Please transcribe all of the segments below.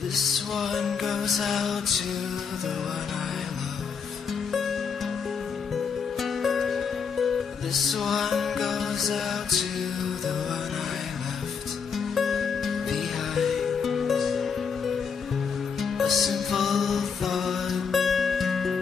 This one goes out to the one I love. This one goes out to the one I left behind. A simple thought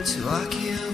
to occupy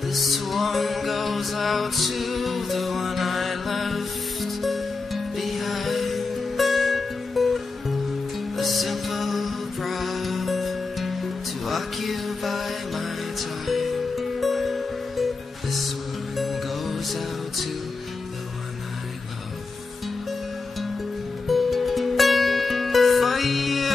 This one goes out to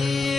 Fire.